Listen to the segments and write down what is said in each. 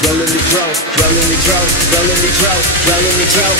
dro, rolling the dro, rolling the dro, rolling the dro,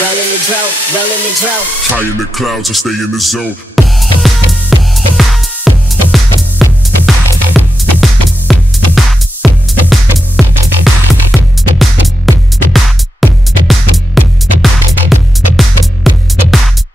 rolling the dro, rolling the dro. High in the clouds, I stay in the zone.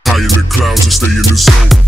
High in the clouds, I stay in the zone.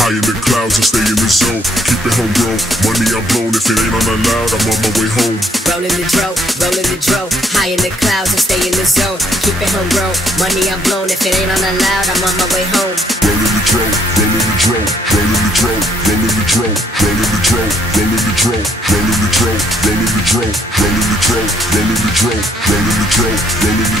High in the clouds, I stay in the zone. Keep it homegrown. Money I'm blown. If it ain't on allowed, I'm on my way home. Rolling the dro, rolling the dro, high in the clouds and stay in the zone. Keep it homegrown, money I'm blown. If it ain't on allowed, I'm on my way home. Rolling the dro, rolling the dro, rolling the dro, rolling the dro, rolling the dro, rolling the dro, rolling the dro, rolling the dro, rolling the dro, rolling the dro, rolling the dro, rolling the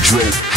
dro,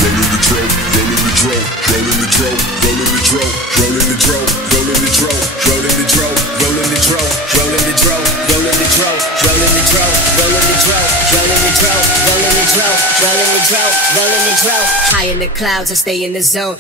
dro, rolling the dro, rolling the dro, rolling the dro, rolling the dro, rolling the dro, rolling the dro, rolling the dro, rolling the dro, rolling the dro, rolling the dro, Rolling the dro, rolling the dro, rolling the dro, rolling the dro. High in the clouds, I stay in the zone.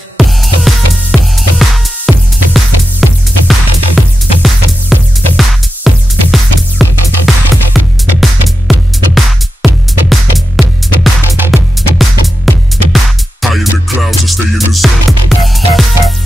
Stay in the zone.